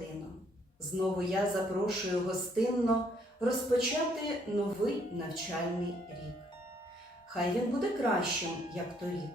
родино, знову я запрошую гостинно розпочати новий навчальний рік. Хай він буде кращим, як торік.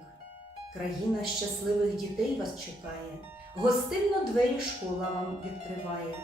Країна щасливих дітей вас чекає, гостинно двері школа вам відкриває.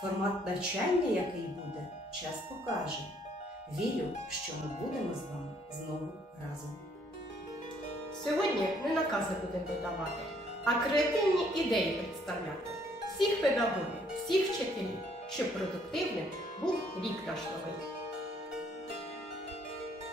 Формат навчання, який буде, час покаже. Вірю, що ми будемо з вами знову разом. Сьогодні не накази будемо видавати, а креативні ідеї представляти. Всіх педагогів, всіх вчителів, щоб продуктивним був рік наш новий.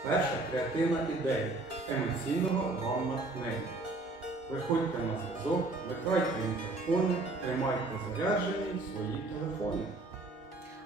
Перша креативна ідея емоційного вам натхнення. Виходьте на зв'язок, вмикайте мікрофони, тримайте заряджені свої телефони.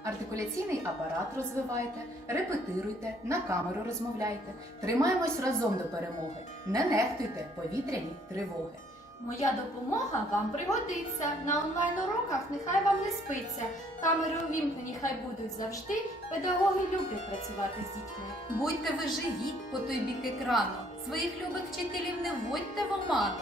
Артикуляційний апарат розвивайте, репетируйте, на камеру розмовляйте. Тримаємось разом до перемоги. Не нехтуйте повітряні тривоги. Моя допомога вам пригодиться. На онлайн-уроках нехай вам не спиться. Камери увімкнені, хай будуть завжди. Педагоги люблять працювати з дітьми. Будьте ви живі по той бік екрану. Своїх любих вчителів не вводьте в оману.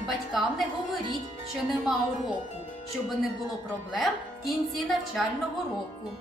І батькам не говоріть, що нема уроку, щоб не було проблем в кінці навчального року.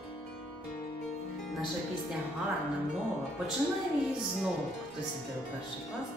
Наша пісня гарна, нова. Починаємо її знову. Хтось іде у перший клас.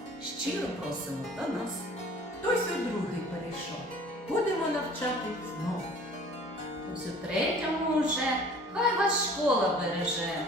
Щиро просимо до нас. Хтось у другий перейшов. Будемо навчати знову. Ось у третьому вже хай вас школа береже.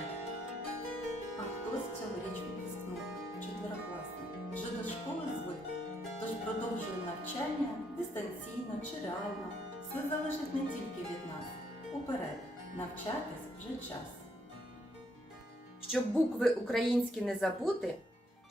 А хтось цьогоріч випускник, четверокласник, вже до школи звик, тож продовжує навчання дистанційно чи реально. Все залежить не тільки від нас. Уперед, навчатись вже час. щоб букви українські не забути,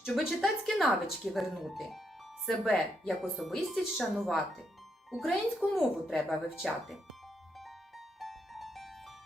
щоб читацькі навички вернути, себе як особистість шанувати, українську мову треба вивчати.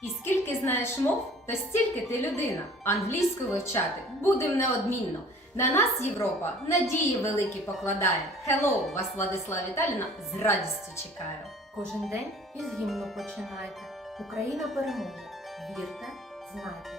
І скільки знаєш мов, то стільки ти людина. Англійську вивчати будем неодмінно. На нас Європа надії великі покладає. Hello, вас Владислава Віталіна з радістю чекаю. Кожен день із гімну починайте. Україна переможе. Вірте, знайте.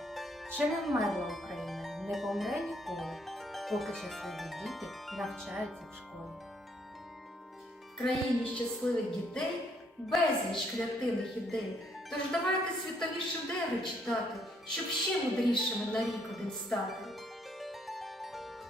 Ще не вмерла Україна, не помре ніколи, поки щасливі діти навчаються в школі. В країні щасливих дітей безліч креативних ідей. Тож давайте світові шедеври читати, щоб ще мудрішими на рік один стати.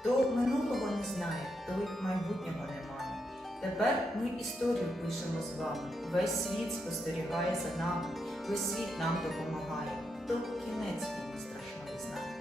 Хто минулого не знає, той майбутнього не має. Тепер ми історію пишемо з вами. Весь світ спостерігає за нами, весь світ нам допомагає. То кінець війни страшної знає.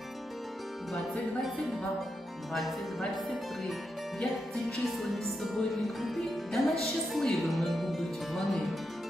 2022, 2023. Як ті численні з собою крути, для нас щасливими будуть вони.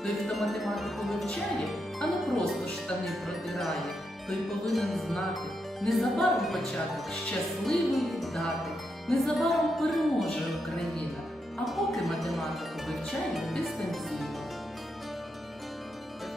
Той, хто математику вивчає, а не просто штани протирає, той повинен знати. Незабаром початок щасливої дати. Незабаром переможе Україна, а поки математику вивчає дистанційно.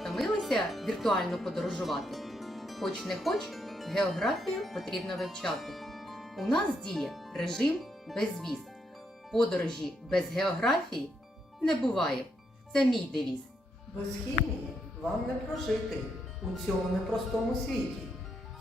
Втомилися віртуально подорожувати? Хоч не хоч, географію потрібно вивчати. У нас діє режим без віз. Подорожі без географії не буває. Це мій девіз. Без хімії вам не прожити у цьому непростому світі.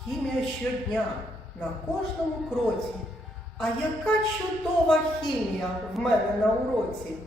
Хімія щодня, на кожному кроці. А яка чудова хімія в мене на уроці?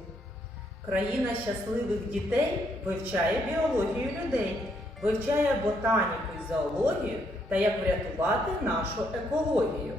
Країна щасливих дітей вивчає біологію людей, вивчає ботаніку і зоологію та як врятувати нашу екологію.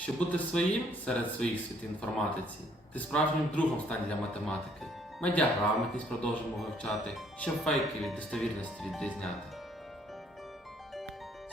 Щоб бути своїм серед своїх світ інформатиці, ти справжнім другом стань для математики. Медіаграмотність продовжимо вивчати, щоб фейки від достовірності відрізняти.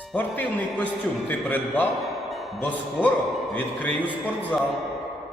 Спортивний костюм ти придбав, бо скоро відкрию спортзал.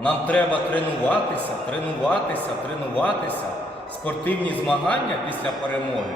Нам треба тренуватися, тренуватися, тренуватися. Спортивні змагання після перемоги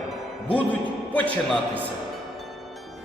будуть починатися.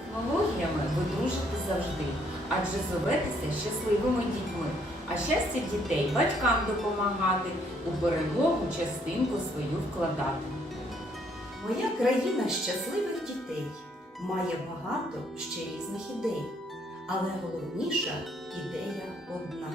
Технологіями ви дружите завжди, адже зоветеся щасливими дітьми. А щастя дітей батькам допомагати, у перемогу частинку свою вкладати. Моя країна щасливих дітей має багато ще різних ідей, але головніша ідея одна,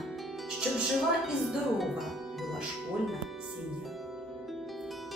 щоб жива і здорова була школьна сім'я.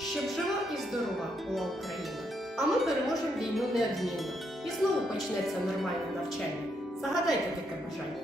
Щоб жива і здорова була Україна, а ми переможемо війну неодмінно. І знову почнеться нормальне навчання. Загадайте таке бажання.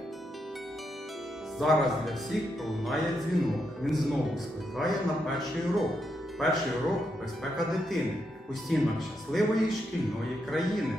Зараз для всіх пролунає дзвінок. Він знову скликає на перший урок. Перший урок безпека дитини у стінах щасливої шкільної країни.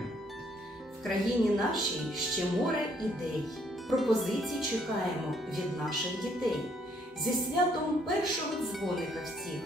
В країні нашій ще море ідей. Пропозицій чекаємо від наших дітей. Зі святом першого дзвоника всіх.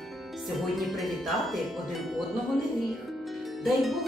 Сьогодні привітати один одного не гріх. Дай Бог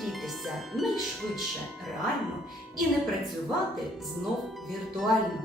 зустрітися найшвидше реально і не працювати знов віртуально.